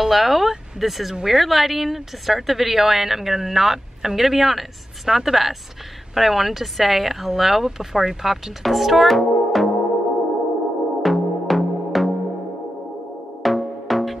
Hello, this is weird lighting to start the video and I'm gonna not, I'm gonna be honest, it's not the best, but I wanted to say hello before we popped into the store.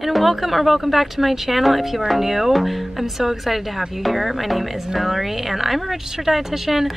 And welcome or welcome back to my channel if you are new. I'm so excited to have you here. My name is Mallory and I'm a registered dietitian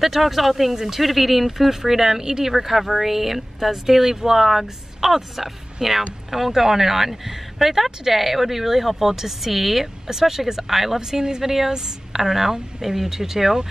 that talks all things intuitive eating, food freedom, ED recovery, does daily vlogs, all the stuff, you know, I won't go on and on. But I thought today it would be really helpful to see, especially because I love seeing these videos, I don't know, maybe you too too,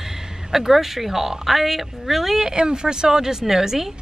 a grocery haul. I really am, first of all, just nosy.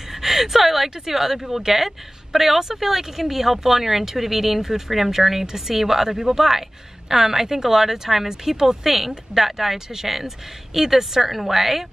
so I like to see what other people get, but I also feel like it can be helpful on your intuitive eating, food freedom journey to see what other people buy. Um, I think a lot of the time is people think that dietitians eat this certain way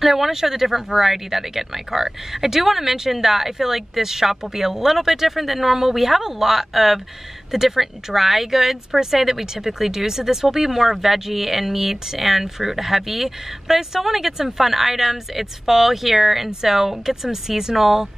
and I want to show the different variety that I get in my cart. I do want to mention that I feel like this shop will be a little bit different than normal. We have a lot of the different dry goods per se that we typically do. So this will be more veggie and meat and fruit heavy. But I still want to get some fun items. It's fall here and so get some seasonal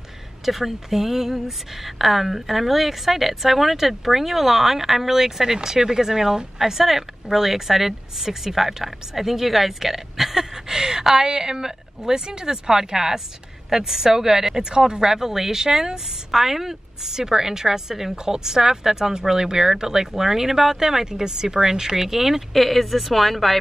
different things um, and I'm really excited. So I wanted to bring you along. I'm really excited too because I'm gonna I've said I'm really excited 65 times. I think you guys get it. I am listening to this podcast that's so good. It's called Revelations. I'm super interested in cult stuff. That sounds really weird but like learning about them I think is super intriguing. It is this one by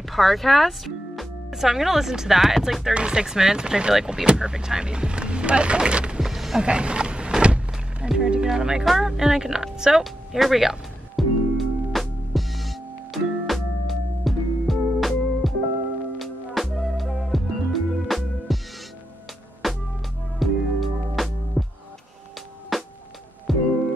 Parcast. So I'm gonna listen to that. It's like 36 minutes which I feel like will be a perfect timing. But Okay. I tried to get out of my car and I could not. So here we go.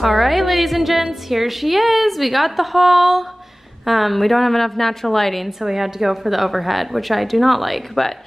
All right, ladies and gents, here she is. We got the haul. Um, we don't have enough natural lighting, so we had to go for the overhead, which I do not like, but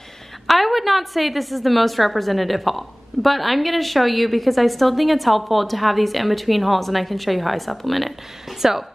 I would not say this is the most representative haul. But I'm gonna show you because I still think it's helpful to have these in-between hauls and I can show you how I supplement it. So,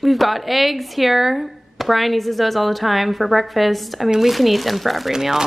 we've got eggs here. Brian uses those all the time for breakfast. I mean, we can eat them for every meal.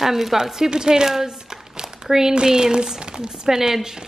And um, we've got sweet potatoes, green beans, spinach,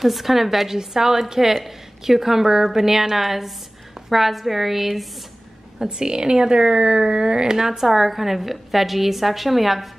this kind of veggie salad kit, cucumber, bananas, raspberries. Let's see, any other, and that's our kind of veggie section. We have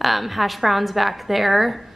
um, hash browns back there.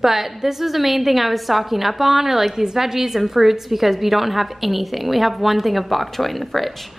But this was the main thing I was stocking up on are like these veggies and fruits because we don't have anything. We have one thing of bok choy in the fridge.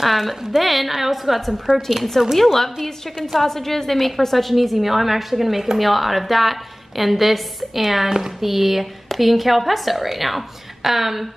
Um, then I also got some protein. So we love these chicken sausages. They make for such an easy meal. I'm actually gonna make a meal out of that and this and the vegan kale pesto right now. Um,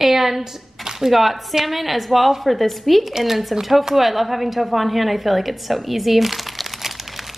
and we got salmon as well for this week and then some tofu. I love having tofu on hand. I feel like it's so easy.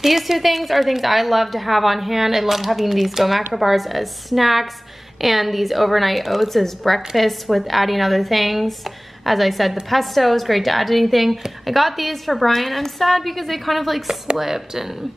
These two things are things I love to have on hand. I love having these Go Macro bars as snacks and these overnight oats as breakfast with adding other things. As I said, the pesto is great to add anything. I got these for Brian. I'm sad because they kind of like slipped and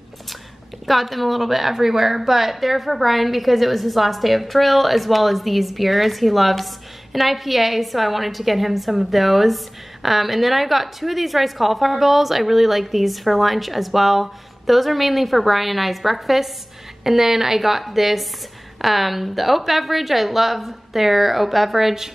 got them a little bit everywhere, but they're for Brian because it was his last day of drill as well as these beers. He loves an IPA, so I wanted to get him some of those. Um, and then I got two of these rice cauliflower bowls. I really like these for lunch as well. Those are mainly for Brian and I's breakfast. And then I got this, um, the oat beverage. I love their oat beverage.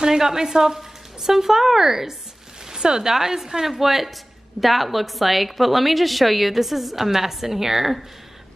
And I got myself some flowers. So that is kind of what that looks like. But let me just show you, this is a mess in here.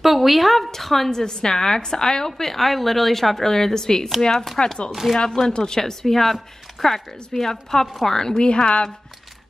But we have tons of snacks. I open, I literally shopped earlier this week. So we have pretzels, we have lentil chips, we have crackers, we have popcorn, we have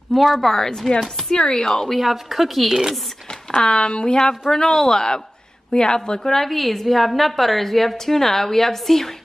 more bars, we have cereal, we have cookies, um, we have granola, we have liquid IVs, we have nut butters, we have tuna, we have seaweed.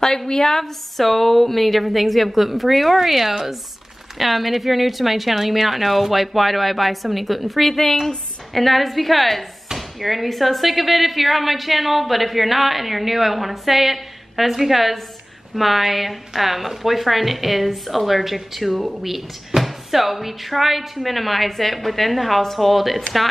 Like we have so many different things. We have gluten-free Oreos. Um, and if you're new to my channel, you may not know like why do I buy so many gluten-free things. And that is because you're gonna be so sick of it if you're on my channel, but if you're not and you're new, I wanna say it. That is because my um, boyfriend is allergic to wheat. So we try to minimize it within the household. It's not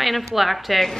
anaphylactic,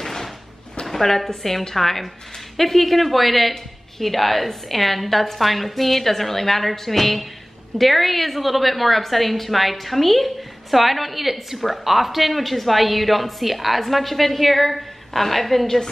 but at the same time, if he can avoid it, he does. And that's fine with me, it doesn't really matter to me. Dairy is a little bit more upsetting to my tummy, so I don't eat it super often, which is why you don't see as much of it here. Um, I've been just,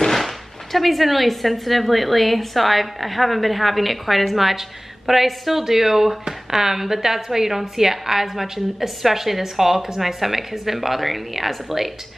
tummy's been really sensitive lately, so I've, I haven't been having it quite as much, but I still do, um, but that's why you don't see it as much, in, especially this haul, because my stomach has been bothering me as of late.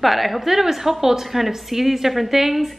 But I hope that it was helpful to kind of see these different things.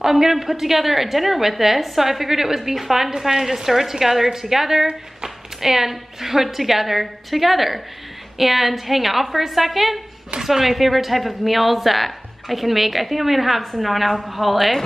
I'm gonna put together a dinner with this, so I figured it would be fun to kind of just throw it together together and throw it together together and hang out for a second. It's one of my favorite type of meals that I can make. I think I'm gonna have some non-alcoholic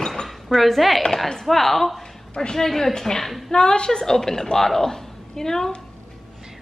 rosé as well. Or should I do a can? No, let's just open the bottle, you know?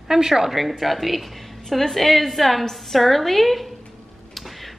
I'm sure I'll drink it throughout the week. So this is um, Surely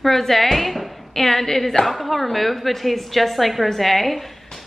Rosé and it is alcohol removed but tastes just like rosé.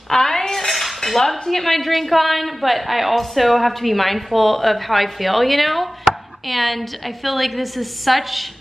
I love to get my drink on, but I also have to be mindful of how I feel, you know? And I feel like this is such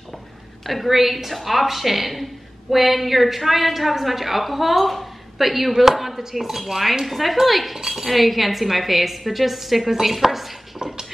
a great option when you're trying not to have as much alcohol, but you really want the taste of wine. Because I feel like, I know you can't see my face, but just stick with me for a second.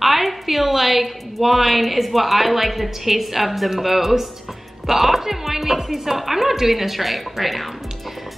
I feel like wine is what I like the taste of the most but often wine makes me so, I'm not doing this right right now.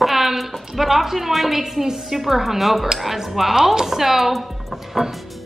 Um, but often wine makes me super hungover as well. So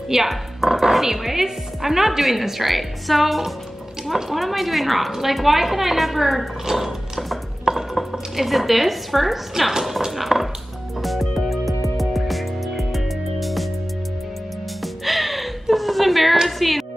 yeah, anyways, I'm not doing this right. So what, what am I doing wrong? Like why can I never, is it this first? No, no. this is embarrassing.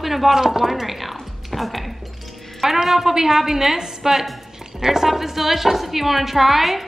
Open a bottle of wine right now. Okay. I don't know if I'll be having this, but their stuff is delicious if you wanna try.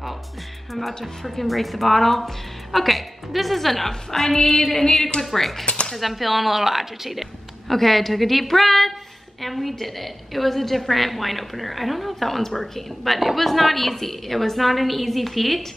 Oh, I'm about to freaking break the bottle. Okay, this is enough. I need, I need a quick break because I'm feeling a little agitated. Okay, I took a deep breath and we did it. It was a different wine opener. I don't know if that one's working, but it was not easy. It was not an easy feat.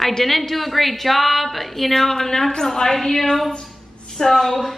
I didn't do a great job, you know, I'm not gonna lie to you. So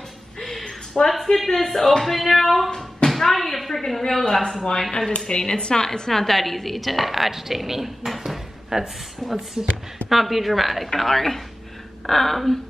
let's get this open now. Now I need a freaking real glass of wine. I'm just kidding. It's not, it's not that easy to agitate me. That's, let's not be dramatic, Mallory. Um,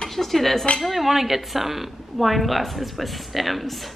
let's just do this. I really want to get some wine glasses with stems.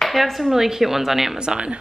They have some really cute ones on Amazon.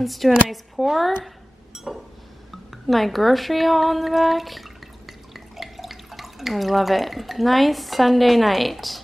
Let's do a nice pour. My grocery haul on the back. I love it. Nice Sunday night.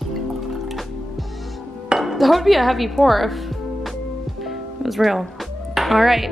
That would be a heavy pour if it was real. All right,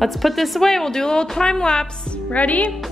let's put this away. We'll do a little time lapse. Ready?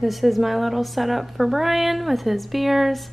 This is my little setup for Brian with his beers.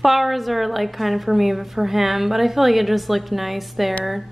Flowers are like kind of for me, but for him, but I feel like it just looked nice there.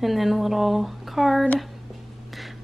And then a little card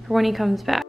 for when he comes back.